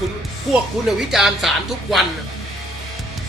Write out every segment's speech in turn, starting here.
คุณพวกคุณวิจารณ์ศาลทุกวัน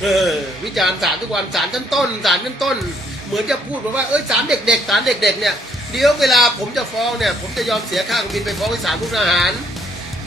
เออ วิจารณ์ศาลทุกวันศาลชั้นต้นศาลชั้นต้น เหมือนจะพูดบอกว่าเอ้ยศาลเด็กๆศาลเด็ก ๆ เนี่ยเดี๋ยวเวลาผมจะฟ้องเนี่ย ผมจะยอมเสียค่าบินไปฟ้องที่ศาลมุกดาหาร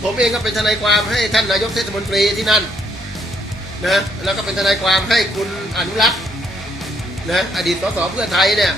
ผมเองก็เป็นทนายความให้ท่านนายกเทศมนตรีที่นั่นนะแล้วก็เป็นทนายความให้คุณอนุรักษ์นะอดีตสสเพื่อไทยเนี่ย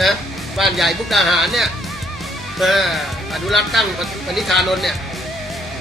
นะบ้านใหญ่มุกดาหารเนี่ยอนุรักษ์ตั้งปณิธานนท์เนี่ย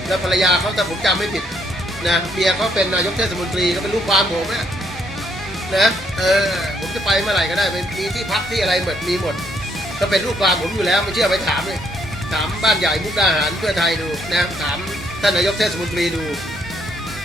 แล้วภรรยาเขาแต่ผมจำไม่ผิดนะเมียเขาเป็นนายกเทศมนตรีก็เป็นลูกความผมนะนะเออผมจะไปเมื่อไหร่ก็ได้เป็นมีที่พักที่อะไรหมดมีหมดก็เป็นลูกความผมอยู่แล้วไม่เชื่อไปถามเลยถามบ้านใหญ่มุกดาหารเพื่อไทยดูนะถามท่านนายกเทศมนตรีดู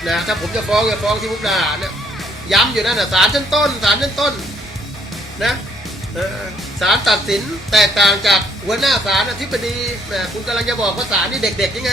นะถ้าผมจะฟ้องจะฟ้องที่มุกดาหารเนี่ยย้ำอยู่นั่นนะศาลชั้นต้นศาลชั้นต้นนะศาลตัดสินแตกต่างจากหัวหน้าศาลอธิบดีแหมคุณกำลังจะบอกว่าศาลนี่เด็กๆยังไง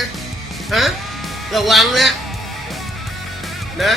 ฮะระวังนะนะ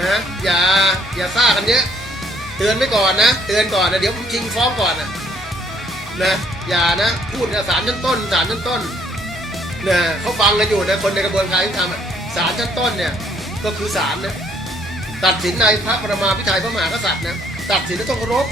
นะอย่าอย่าซ่ากันเยอะเตือนไว้ก่อนนะ เตือนก่อนนะเดี๋ยวผมชิงฟ้องก่อนนะนะอย่านะ พูดนะศาลชั้นต้นศาลชั้นต้นนะเขาฟังกันอยู่นะคนในกระบวนการยุติธรรมอะศาลชั้นต้นเนี่ยก็คือศาลนะตัดสินในพระประมาพิไทยพระมหากษัตริย์นะตัดสินแล้วต้องเคารพ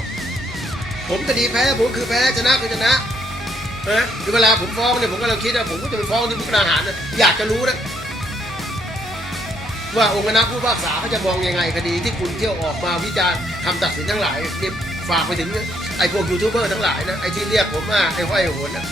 ผมคดีแพ้ผมคือแพ้ชนะคือชนะ นะคือเวลาผมฟ้องเนี่ยผมก็เราคิดว่าผมก็จะไปฟ้องที่มุกดาหารนะอยากจะรู้นะว่าองค์คณะผู้พิพากษาเขาจะมองยังไงคดีที่คุณเที่ยวออกมาวิจารณ์คำตัดสินทั้งหลายนี่ฝากไปถึงไอ้พวกยูทูบเบอร์ทั้งหลายนะไอ้ที่เรียกผมว่าไอ้ห้อยโหนนะ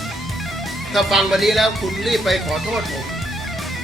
ถ้าฟังวันนี้แล้วคุณรีบไปขอโทษผม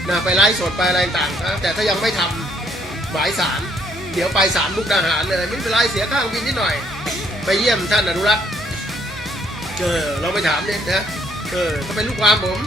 นะไปไลฟ์สดไปอะไรต่างนะแต่ถ้ายังไม่ทำหมายสารเดี๋ยวไปศาลมุกดาหารเลยไม่เป็นไรเสียค่างบินนิดหน่อย ไปเยี่ยมท่านอนุรักษ์ เออเราไปถามเนี่ยนะเออเขาเป็นลูกความผม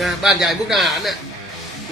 นะบ้านใหญ่มุกดาหารน่ะ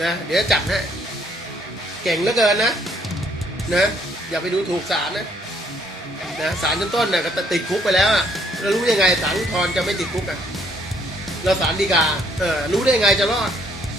นะเดี๋ยวจัดให้เก่งเหลือเกินนะนะอย่าไปดูถูกศาลนะนะศาลชั้นต้นน่ะก็ติดคุกไปแล้วอะแล้วรู้ยังไงศาลอุทธรณ์จะไม่ติดคุกอะเราศาลฎีกาเออรู้ได้ไงจะรอด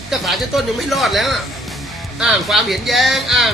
ก็ศาลชั้นต้นยังไม่รอดแล้วอะอ้างความเห็นแย้งอ้าง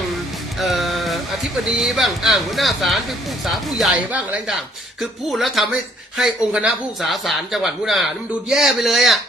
อ่ออธิบดีบ้างอ้างหัวหน้าศาลเป็นผู้ษาผู้ใหญ่บ้างอะไรต่างคือพูดแล้วทำให้ให้องค์คณะผู้ษาศาลจังหวัดมุกดาหารมันดูแย่ไปเลยอะ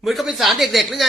เหมือนก็เป็นศาลเด็กๆหรือไง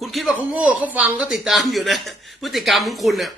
คุณคิดว่าเขาโง่เขาฟังเขาติดตามอยู่นะ พฤติกรรมของคุณเนี่ย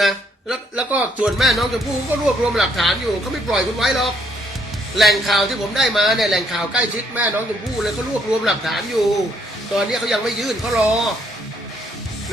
นะแล้วแล้วก็ส่วนแม่น้องชมพู่ก็รวบรวมหลักฐานอยู่เขาไม่ปล่อยคุณไว้หรอกแหล่งข่าวที่ผมได้มาเนี่ยแหล่งข่าวใกล้ชิดแม่น้องชมพู่เลยเขารวบรวมหลักฐานอยู่ ตอนนี้เขายังไม่ยื่นเขารอ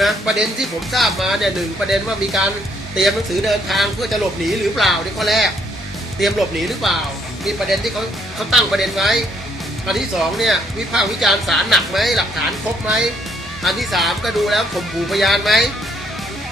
นะประเด็นที่ผมทราบมาเนี่ยหนึ่งประเด็นว่ามีการเตรียมหนังสือเดินทางเพื่อจะหลบหนีหรือเปล่านี่ข้อแรก เตรียมหลบหนีหรือเปล่ามีประเด็นที่เขาเขาตั้งประเด็นไว้อันที่สองเนี่ยวิพากษ์วิจารณ์สารหนักไหมหลักฐานครบไหมอันที่สามก็ดูแล้วข่มขู่พยานไหม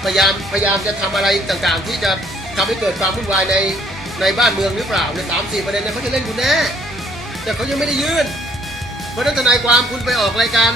พยายามพยายามจะทำอะไรต่างๆ ที่จะทำให้เกิดความวุ่นวายในในบ้านเมืองหรือเปล่าในสามสี่ประเด็นเนี่ยเขาจะเล่นคุณแน่แต่เขายังไม่ได้ยื่นเพราะนั้นทนายความคุณไปออกรายการ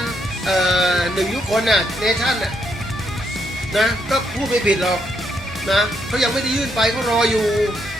หนึ่งยุคคนน่ะเนชั่นน่ะนะก็พูดไม่ผิดหรอกนะเขายังไม่ได้ยื่นไปเขารออยู่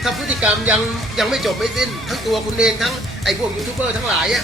ถ้าพฤติกรรมยังยังไม่จบไม่สิ้น ทั้งตัวคุณเองทั้งไอ้พวกยูทูบเบอร์ทั้งหลายอะ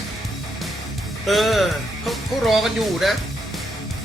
เออเขาเขารอกันอยู่นะ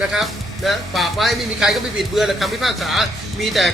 นะครับนะฝากไว้ไม่มีใครก็ไม่บิดเบือนหรอกคำพิพากษา มีแต่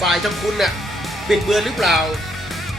ฝ่ายทางคุณเนี่ยบิดเบือนหรือเปล่า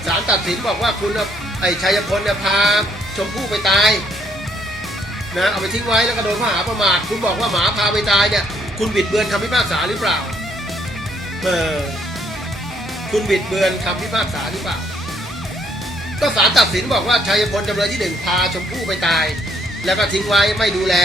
ศาลตัดสินบอกว่าคุณไอ้ชัยพลเนี่ยพาชมพู่ไปตาย นะเอาไปทิ้งไว้แล้วก็โดนข้อหาประมาทคุณบอกว่าหมาพาไปตายเนี่ย คุณบิดเบือนคำพิพากษาหรือเปล่าเออคุณบิดเบือนคำพิพากษาหรือเปล่า ก็ศาลตัดสินบอกว่าชัยพลจำเลยที่หนึ่งพาชมพู่ไปตาย แล้วก็ทิ้งไว้ไม่ดูแล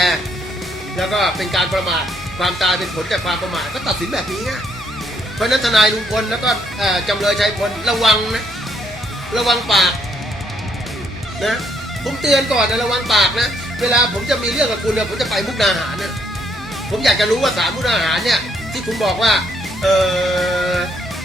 แล้วก็เป็นการประมาทความตายเป็นผลจากความประมาทก็ตัดสินแบบนี้ไงเพราะนั้นทนายลุงพลแล้วก็จำเลยชัยพลระวังนะระวังปากนะผมเตือนก่อนนะระวังปากนะ เวลาผมจะมีเรื่องกับคุณเนี่ยผมจะไปมุกดาหารนะผมอยากจะรู้ว่าสารมุกดาหารเนี่ย ที่คุณบอกว่า เออ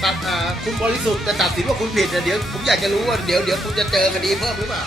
ตัดคุณบริสุทธิ์จะตัดสินว่าคุณผิดเนี่ยเดี๋ยวผมอยากจะรู้ว่าเดี๋ยวเดี๋ยวคุณจะเจอคดีเพิ่มหรือเปล่า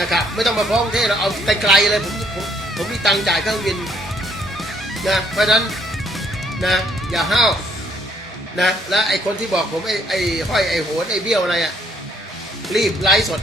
นะครับไม่ต้องมาฟ้องเทศเราเอาไกลๆเลยผมผมผมมีตังค์จ่ายเครื่องบินนะเพราะฉะนั้นนะอย่าห้าวนะและไอคนที่บอกผมไอไอห้อยไอโหนไอเบี้ยวอะไรอะรีบไลฟ์สด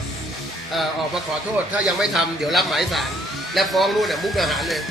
เอ่อออกมาขอโทษ ถ้ายังไม่ทำเดี๋ยวรับหมายสารและฟ้องนู่นน่ะมุกดาหารเลย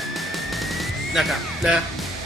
นะครับนะ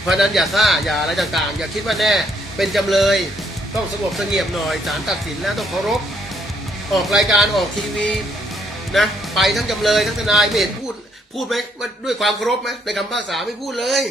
เพราะฉะนั้นอย่าซ่าอย่าอะไรต่างๆ อย่าคิดว่าแน่เป็นจำเลย ต้องสงบเสงี่ยมหน่อยศาลตัดสินแล้วต้องเคารพ ออกรายการออกทีวีนะ ไปทั้งจำเลยทั้งทนายไม่เห็นพูด พูดไหมว่าด้วยความเคารพไหมในคำพิพากษาไม่พูดเลย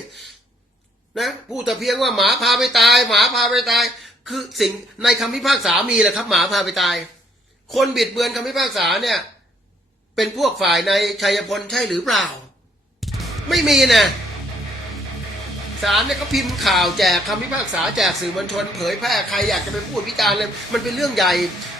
นะพูดแต่เพียงว่าหมาพาไปตาย หมาพาไปตาย คือสิ่งในคำพิพากษามีแหละครับ หมาพาไปตาย คนบิดเบือนคำพิพากษาเนี่ย เป็นพวกฝ่ายในชัยพลใช่หรือเปล่า ไม่มีนะศาลเนี่ยเขาพิมพ์ข่าวแจกคำพิพากษาแจกสื่อมวลชนเผยแพร่ใครอยากจะไปพูดวิจารณ์เลยมันเป็นเรื่องใหญ่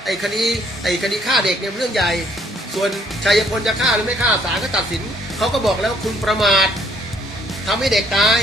ไอ้คดีไอ้คดีฆ่าเด็กเนี่ยเรื่องใหญ่ ส่วนชัยพลจะฆ่าหรือไม่ฆ่าศาลก็ตัดสินเขาก็บอกแล้วคุณประมาททำให้เด็กตาย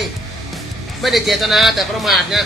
ไม่ได้เจตนาแต่ประมาทไง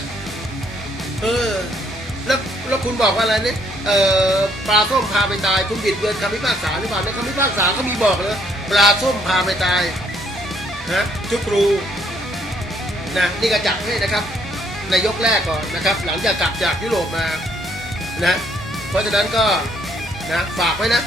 เออแล้วแล้วคุณบอกว่าอะไรเนี่ย เอ่อปลาส้มพาไปตายคุณบิดเบือนคำพิพากษาหรือเปล่าในคำพิพากษาเขามีบอกเลยปลาส้มพาไปตายนะจุกรูนะนี่ก็จับให้นะครับ ในยกแรกก่อนนะครับ หลังจากกลับจากยุโรปมานะเพราะฉะนั้นก็นะฝากไว้นะ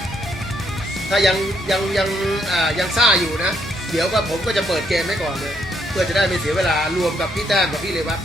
ถ้ายังยังยังอ่ายังซ่าอยู่นะ เดี๋ยวก็ผมก็จะเปิดเกมไว้ก่อนเลย เพื่อจะได้ไม่เสียเวลารวมกับพี่แต้มกับพี่เลวัต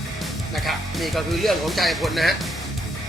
นะครับนี่ก็คือเรื่องของชายพลนะฮะ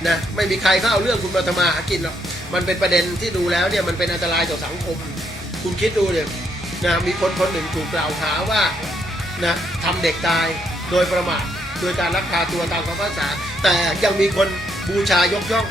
นะไม่มีใครเขาเอาเรื่องคุณมาทำมาหากินหรอกมันเป็นประเด็นที่ดูแล้วเนี่ยมันเป็นอันตรายต่อสังคม คุณคิดดูเนี่ยนะมีคนคนหนึ่งถูกกล่าวหาว่านะทำเด็กตายโดยประมาทโดยการลักพาตัวตามคำพิพากษาแต่ยังมีคนบูชายกย่อง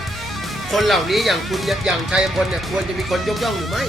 คนเหล่านี้อย่างคุณอย่างชัยพลเนี่ยควรจะมีคนยกย่องหรือไม่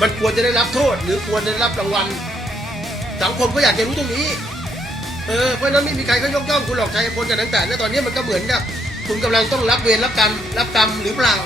มันควรจะได้รับโทษ หรือควรได้รับรางวัลสังคมก็อยากจะรู้ตรงนี้เออเพราะนั้นไม่มีใครเขายกย่องคุณหรอกชัยพลกันตั้งแต่ในตอนนี้มันก็เหมือนกับ คุณกำลังต้องรับเวรรับกรรมรับกรรมหรือเปล่า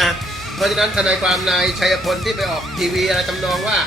นะเพราะฉะนั้นทนายความนายชัยพลที่ไปออกทีวีอะไรตำนองว่า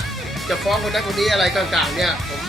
จะฟ้องคนนั้นคนนี้อะไรต่างๆเนี่ยผม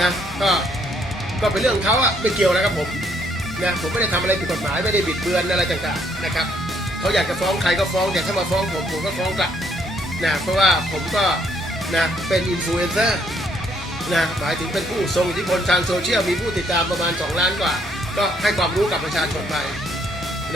นะก็ก็เป็นเรื่องเขาอะไม่เกี่ยวนะครับผมนะผมไม่ได้ทำอะไรผิดกฎหมายไม่ได้บิดเบือนอะไรต่างๆนะครับเขาอยากจะฟ้องใครก็ฟ้องแต่ถ้ามาฟ้องผมผมก็ฟ้องกลับนะเพราะว่าผมก็นะเป็นอินฟลูเอนเซอร์นะหมายถึงเป็นผู้ทรงอิทธิพลทางโซเชียลมีผู้ติดตามประมาณ 2 ล้านกว่า ก็ให้ความรู้กับประชาชนไป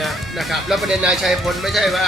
นะนะครับ แล้วประเด็นนายชัยพลไม่ใช่ว่า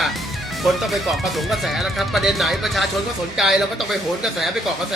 คนต้องไปเกาะกระสงกระแสนะครับ ประเด็นไหนประชาชนก็สนใจเราก็ต้องไปโหนกระแสไปเกาะกระแส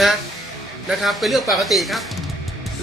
นะนะครับ เป็นเรื่องปกติครับ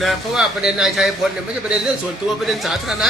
นะเพราะว่าประเด็นนายชัยพลเนี่ยไม่ใช่ประเด็นเรื่องส่วนตัวประเด็นสาธารณะ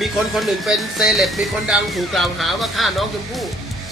มีคนคนหนึ่งเป็นเซเลบมีคนดังถูกกล่าวหาว่าฆ่าน้องชมพู่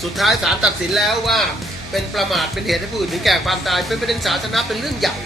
สุดท้ายศาลตัดสินแล้วว่าเป็นประมาทเป็นเหตุให้ผู้อื่นถึงแก่ความตายเป็นประเด็นสาธารณะเป็นเรื่องใหญ่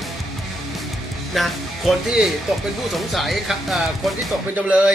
นะ คนที่ตกเป็นผู้สงสัยครับคนที่ตกเป็นจำเลย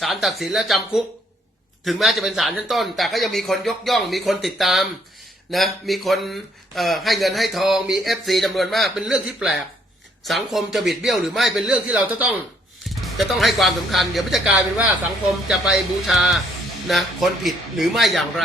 ศาลตัดสินและจำคุก ถึงแม้จะเป็นศาลชั้นต้น แต่ก็ยังมีคนยกย่อง มีคนติดตามนะมีคนให้เงินให้ทองมี FC จำนวนมากเป็นเรื่องที่แปลก สังคมจะบิดเบี้ยวหรือไม่เป็นเรื่องที่เราจะต้องจะต้องให้ความสำคัญ เดี๋ยวมันจะกลายเป็นว่าสังคมจะไปบูชานะคนผิดหรือไม่อย่างไร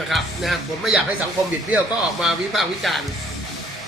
นะครับนะผมไม่อยากให้สังคมบิดเบี้ยวก็ออกมาวิพากษ์วิจารณ์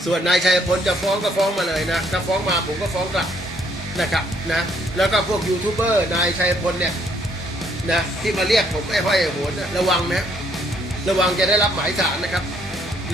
ส่วนนายชัยพลจะฟ้องก็ฟ้องมาเลยนะถ้าฟ้องมาผมก็ฟ้องกลับนะครับนะแล้วก็พวกยูทูบเบอร์นายชัยพลเนี่ยนะที่มาเรียกผมไอ้ห้อยไอ้โหนนะระวังนะระวังจะได้รับหมายสารนะครับ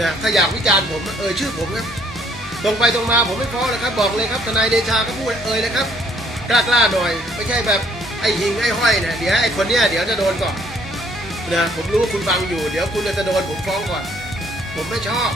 นะถ้าอยากวิจารณ์ผมเออชื่อผมครับตรงไปตรงมาผมไม่ฟ้องนะครับ บอกเลยครับทนายเดชาก็พูดเอ่ยนะครับกล้ากล้าหน่อย ไม่ใช่แบบไอ้หิงไอ้ห้อยนะเดี๋ยวไอ้คนเนี้ยเดี๋ยวจะโดนก่อนนะผมรู้คุณฟังอยู่ เดี๋ยวคุณจะโดนผมฟ้องก่อน ผมไม่ชอบ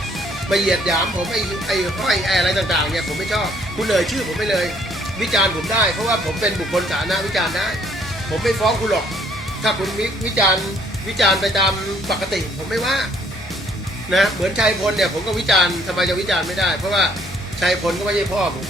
มาเหยียดหยามผมไอ้ไอ้ห้อยไอ้อะไรต่างๆเนี่ยผมไม่ชอบคุณเอ่ยชื่อผมไม่เลย วิจารณ์ผมได้ เพราะว่าผมเป็นบุคคลสาธารณะวิจารณ์ได้ ผมไม่ฟ้องคุณหรอก ถ้าคุณวิวิจารณ์วิจารณ์ไปตามปกติ ผมไม่ว่านะเหมือนชัยพลเนี่ยผมก็วิจารณ์ทำไมจะวิจารณ์ไม่ได้ เพราะว่าชัยพลก็ไม่ใช่พ่อผม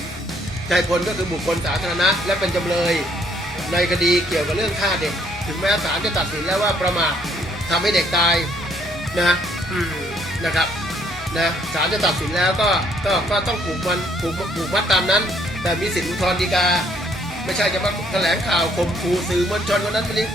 ชัยพลก็คือบุคคลสาธารณะ และเป็นจำเลยในคดีเกี่ยวกับเรื่องฆ่าเด็ก ถึงแม้ศาลจะตัดสินแล้วว่าประมาททำให้เด็กตายนะนะครับ นะศาลจะตัดสินแล้วก็ก็ก็ต้องผูกมันผูกผูกมัดตามนั้น แต่มีสิทธิอุทธรณ์ฎีกา ไม่ใช่จะมาแถลงข่าวข่มขู่สื่อมวลชนวันนั้นวันนี้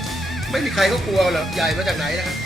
ไม่มีใครเขากลัวหรอกใหญ่มาจากไหนนะครับ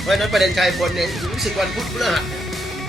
เพราะนั้นประเด็นชายพลเนี่ยรู้สึกวันพุธพฤหัส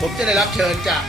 ผมจะได้รับเชิญจาก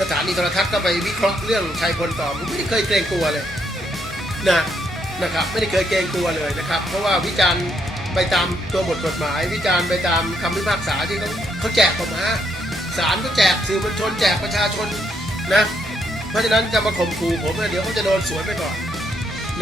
สถานีโทรทัศน์ก็ไปวิเคราะห์เรื่องชายพลต่อผมไม่ได้เคยเกรงกลัวเลยนะนะครับ ไม่ได้เคยเกรงกลัวเลยนะครับ เพราะว่าวิจารณ์ไปตามตัวบทกฎหมาย วิจารณ์ไปตามคำพิพากษาที่เขาเขาแจกออกมา ศาลก็แจกสื่อมวลชนแจกประชาชนนะ เพราะฉะนั้นจะมาข่มขู่ผมเนี่ยเดี๋ยวเขาจะโดนสวนไปก่อน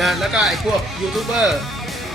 นะแล้วก็ไอ้พวกยูทูบเบอร์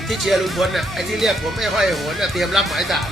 ที่เชียร์ลุงพลน่ะไอ้ที่เรียกผมไม่ห้อยโหนน่ะเตรียมรับหมายสาร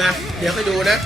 นะเดี๋ยวไปดูนะ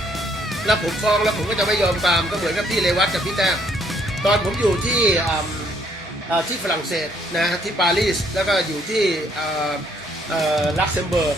แล้วผมฟ้องแล้วผมก็จะไม่ยอมตามก็เหมือนกับพี่เลวัตกับพี่แต้มตอนผมอยู่ที่ที่ฝรั่งเศสนะที่ปารีสแล้วก็อยู่ที่ลักเซมเบิร์ก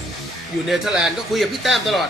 อยู่เนเธอร์แลนด์ก็คุยกับพี่แต้มตลอด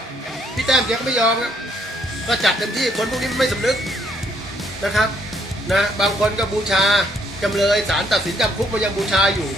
พี่แต้มแกก็ไม่ยอมครับ ก็จัดเต็มที่คนพวกนี้ไม่สำนึกนะครับนะบางคนก็บูชาจำเลยศาลตัดสินจำคุกมันยังบูชาอยู่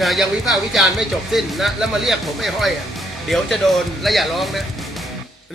นะยังวิพากษ์วิจารณ์ไม่จบสิ้นนะแล้วมาเรียกผมไอ้ห้อยอะเดี๋ยวจะโดนและอย่าร้องนะ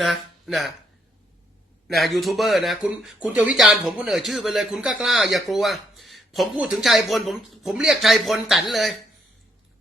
นะนะนะยูทูบเบอร์นะคุณคุณจะวิจารณ์ผมคุณเอ่ยชื่อไปเลย คุณกล้ากล้า อย่ากลัว ผมพูดถึงชัยพลผมผมเรียกชัยพลแตนเลย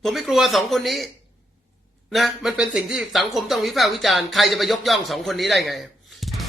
ผมไม่กลัวสองคนนี้นะมันเป็นสิ่งที่สังคมต้องวิพากษ์วิจารณ์ใครจะไปยกย่องสองคนนี้ได้ไง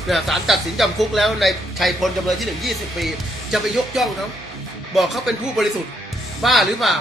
นะศาลตัดสินจำคุกแล้วในชัยพลจำเลยที่หนึ่งยี่สิบปี จะไปยกย่องเขาบอกเขาเป็นผู้บริสุทธิ์บ้าหรือเปล่า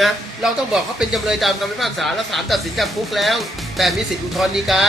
นะเราต้องบอกเขาเป็นจำเลยตามคำพิพากษาและศาลตัดสินจำคุกแล้ว แต่มีสิทธิอุทธรณ์ฎีกา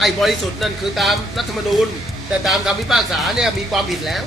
ไอ้บริสุทธิ์นั่นคือตามรัฐธรรมนูญ แต่ตามคำพิพากษาเนี่ยมีความผิดแล้ว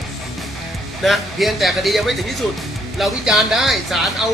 นะเพียงแต่คดียังไม่ถึงที่สุด เราวิจารณ์ได้ศาลเอา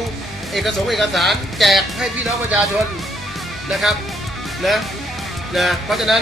เอกสงค์เอกสารแจกให้พี่น้องประชาชนนะครับนะนะเพราะฉะนั้น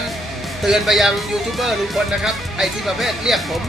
เตือนไปยังยูทูบเบอร์ลุงพลนะครับ ไอ้ที่ประเภทเรียกผม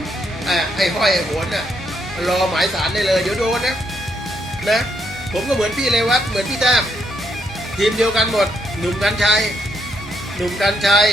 ไอ้ห้อยไอ้โหนน่ะรอหมายสารได้เลย เดี๋ยวโดนนะนะ ผมก็เหมือนพี่เลวัตเหมือนพี่แต้มทีมเดียวกันหมด หนุ่มกันชัยหนุ่มกันชัย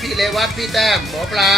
พี่เลวัตพี่แต้มหมอปลา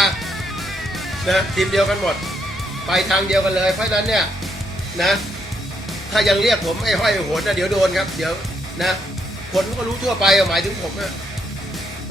นะทีมเดียวกันหมด ไปทางเดียวกันเลย เพราะฉะนั้นเนี่ยนะ ถ้ายังเรียกผมไอ้ห้อยไอ้โหนนะเดี๋ยวโดนครับ เดี๋ยวนะคนก็รู้ทั่วไปหมายถึงผมนะ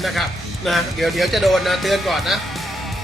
นะครับ นะเดี๋ยวเดี๋ยวจะโดนนะเตือนก่อนนะ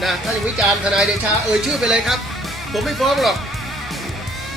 นะถ้าจะวิจารณ์ทนายเดชาเอ่ยชื่อไปเลยครับ ผมไม่ฟ้องหรอก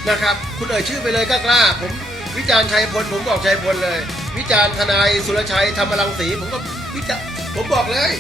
นะครับ คุณเอ่ยชื่อไปเลยกล้าๆผมวิจารณ์ชัยพลผมบอกชัยพลเลย วิจารณ์ทนายสุรชัยธรรมรังสีผมก็วิจารผมบอกเลย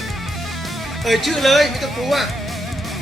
เอ่ยชื่อเลยไม่ต้องกลัว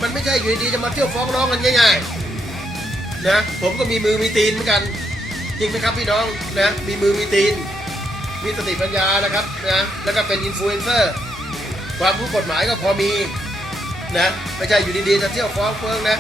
มันไม่ใช่อยู่ดีๆจะมาเที่ยวฟ้องร้องกันง่ายๆนะผมก็มีมือมีตีนเหมือนกันจริงไหมครับพี่น้องนะมีมือมีตีน มีสติปัญญานะครับนะแล้วก็เป็นอินฟลูเอนเซอร์ ความรู้กฎหมายก็พอมีนะไม่ใช่อยู่ดีๆจะเที่ยวฟ้องเฟิงนะ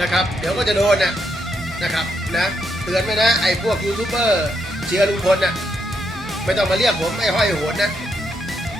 นะครับ เดี๋ยวก็จะโดนนะนะครับนะเตือนไว้นะไอ้พวกยูทูบเบอร์เชียร์ลุงพลนะไม่ต้องมาเรียกผมไอ้ห้อยโหนนะ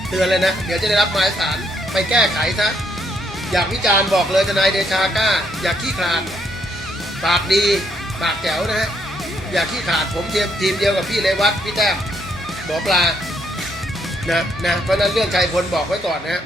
เตือนเลยนะ เดี๋ยวจะได้รับหมายสารไปแก้ไขซะอยากวิจารณ์บอกเลยทนายเดชากล้า อยากขี้คลาดปากดีปากแจ๋วนะฮะอยากขี้ขาดผมทีมทีมเดียวกับพี่เลวัตพี่แต้มหมอปลา นะนะเพราะนั้นเรื่องชัยพลบอกไว้ก่อนนะ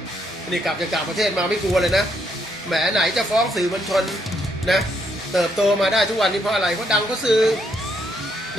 นี่กลับจากต่างประเทศมาไม่กลัวเลยนะแหมไหนจะฟ้องสื่อมวลชนนะเติบโตมาได้ทุกวันนี้เพราะอะไรเพราะดังเพราะสื่อ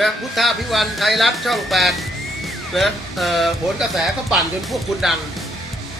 นะพุทธาพิวันไทยรัฐช่องแปดนะเอ่อผลกระแสเขาปั่นจนพวกคุณดัง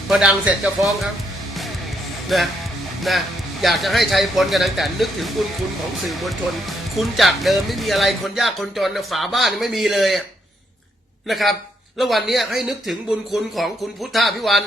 พอดังเสร็จจะฟ้องครับนะนะอยากจะให้ชัยพลกันตั้งแต่นึกถึงบุญคุณของสื่อมวลชน คุณจากเดิมไม่มีอะไรคนยากคนจนฝาบ้านไม่มีเลยนะครับ แล้ววันนี้ให้นึกถึงบุญคุณของคุณพุทธาพิวัน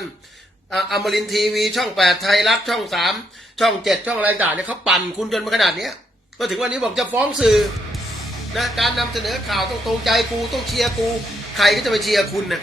ออมรินทีวีช่องแปดไทยรัฐช่องสามช่องเจ็ดช่องอะไรต่างเนี่ยเขาปั่นคุณจนมาขนาดเนี้ยก็ถึงวันนี้บอกจะฟ้องสื่อนะการนำเสนอข่าวต้องตรงใจกูต้องเชียร์กู ใครก็จะไปเชียร์คุณนะ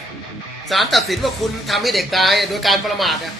ศาลตัดสินว่าคุณทำให้เด็กตายโดยการประมาทอะ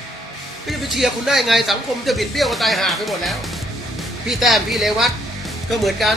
ก็จะไปเชียร์คุณได้ไงสังคมจะบิดเบี้ยวกันตายห่าไปหมดแล้ว พี่แต้มพี่เลวัตก็เหมือนกัน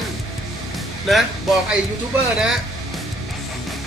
นะบอกไอ้ยูทูบเบอร์นะ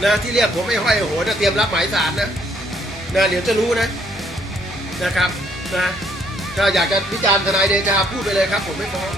นะที่เรียกผมไม่ห้อยโหนะเตรียมรับหมายสารนะนะเดี๋ยวจะรู้นะนะครับนะถ้าอยากจะวิจารณ์ทนายเดชาพูดไปเลยครับ ผมไม่ฟ้อง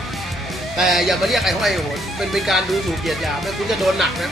แต่อย่ามาเรียกไอ้ห้อยโหนเป็นเป็นการดูถูกเหยียดหยามนะคุณจะโดนหนักนะ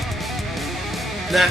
นะ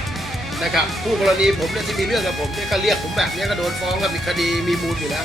นะครับผู้กรณีผมเนี่ยที่มีเรื่องกับผมเนี่ยก็เรียกผมแบบนี้ก็โดนฟ้องกับคดีมีมูลอยู่แล้ว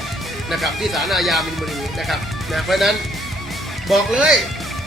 นะครับ ที่ศาลอาญามินบุรีนะครับนะเพราะฉะนั้นบอกเลย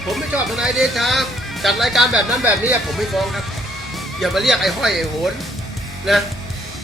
ผมไม่ชอบทนายเดชาจัดรายการแบบนั้นแบบนี้ผมไม่ฟ้องครับ อย่ามาเรียกไอ้ห้อยไอ้โหนนะ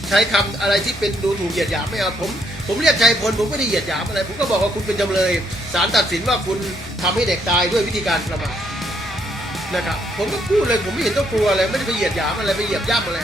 ใช้คำอะไรที่เป็นดูถูกเหยียดหยามไม่เอาผม ผมเรียกชัยพลผมไม่ได้เหยียดหยามอะไร ผมก็บอกว่าคุณเป็นจำเลยศาลตัดสินว่าคุณทำให้เด็กตายด้วยวิธีการประมาทนะครับผมก็พูดเลยผมไม่เห็นต้องกลัวอะไรไม่ได้ไปเหยียดหยามอะไรไปเหยียบย่ำอะไร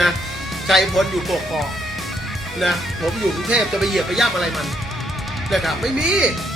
นะชัยพลอยู่ปกครองนะผมอยู่กรุงเทพจะไปเหยียบไปย่ำอะไรมันนะครับไม่มี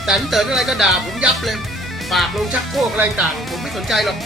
แต่เติร์นอะไรก็ด่าผมยับเลย ปากลงชักโครกอะไรต่าง ผมไม่สนใจหรอก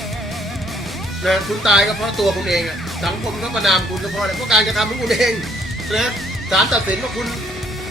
นะคุณตายก็เพราะตัวคุณเองอะสังคมก็ประนามคุณก็เพราะอะไรเพราะการกระทำของคุณเองนะศาลตัดสินว่าคุณ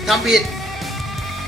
ทำผิด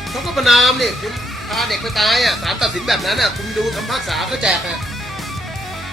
เขาก็ประนามเนี่ยคุณพาเด็กไปตายอะศาลตัดสินแบบนั้นอะคุณดูคำพิพากษาก็แจกอะ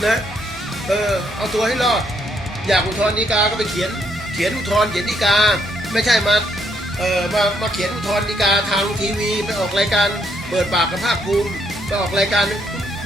นะเออเอาตัวให้รอด อยากอุทธรณ์ฎีกาก็ไปเขียน เขียนอุทธรณ์เขียนฎีกา ไม่ใช่มาเออมามาเขียนอุทธรณ์ฎีกาทางทีวีไปออกรายการเปิดปากกับภาคภูมิไปออกรายการ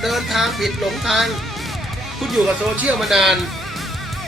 เดินทางผิดหลงทาง คุณอยู่กับโซเชียลมานาน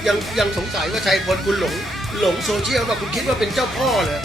ยังยังสงสัยว่าชัยพลคุณหลงหลงโซเชียลว่าคุณคิดว่าเป็นเจ้าพ่อเหรอ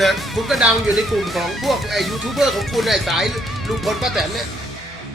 นะคุณก็ดังอยู่ในกลุ่มของพวกไอ้ยูทูบเบอร์ของคุณไอ้สายลุงพลป้าแตนเนี่ย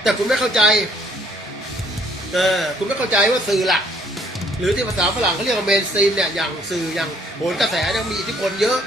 แต่คุณไม่เข้าใจเออคุณไม่เข้าใจว่าสื่อหลักหรือที่ภาษาฝรั่งเขาเรียกว่าเมนสตรีมเนี่ยอย่างสื่ออย่างโหนกระแสเนี่ยมีอิทธิพลเยอะ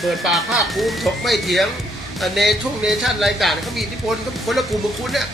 เปิดปากภาคภูมิถกไม่เถียงเอ่อเนช่งเนชั่นรางเนี่ยเขามีอิทธิพลก็คนละกลุ่มกับคุณเนี่ย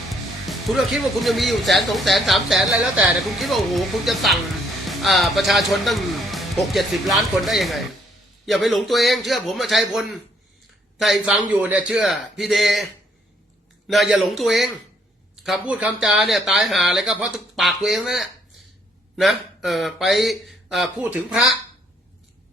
คุณก็คิดว่าคุณจะมีอยู่แสนสองแสนสามแสนอะไรแล้วแต่แต่คุณคิดว่าโอ้โหคุณจะสั่งอ่าประชาชนตั้งหกเจ็ดสิบล้านคนได้ยังไง อย่าไปหลงตัวเอง เชื่อผมมาชัยพลถ้าเองฟังอยู่เนี่ยเชื่อพี่เดนะอย่าหลงตัวเองคำพูดคำจาเนี่ยตายหาอะไรก็เพราะปากตัวเองนั่นแหละนะเออไปอ่อพูดถึงพระ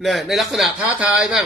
เนี่ยในลักษณะท้าทายบ้าง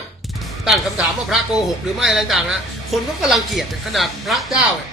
ตั้งคำถามว่าพระโกหกหรือไม่อะไรต่างนะคนก็กำลังเกลียดขนาดพระเจ้าเนี่ย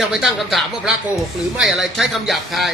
ยังไปตั้งคำถามว่าพระโกหกหรือไม่อะไรใช้คำหยาบคาย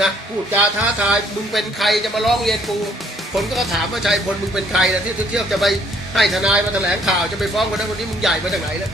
นะพูดจาท้าทายมึงเป็นใครจะมาร้องเรียนกูคนก็ถามว่าชัยพลมึงเป็นใครนะที่เที่ยวจะไปให้ทนายมาแถลงข่าวจะไปฟ้องคนนั้นคนนี้มึงใหญ่มาจากไหนนะ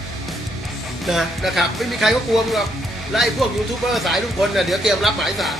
นะนะครับไม่มีใครก็กลัวมึงหรอกไล่พวกยูทูบเบอร์สายลุงพลนะเดี๋ยวเตรียมรับหมายสาร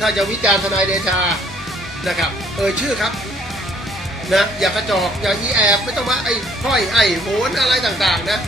ถ้าจะวิจารณ์ทนายเดชานะครับ เออชื่อครับนะอย่ากระจอกอย่าอีแอบไม่ต้องมาไอ้ค่อยไอ้โหนอะไรต่างๆนะ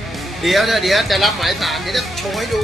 เดี๋ยวนะเดี๋ยวจะรับหมายสารเดี๋ยวจะโชว์ให้ดู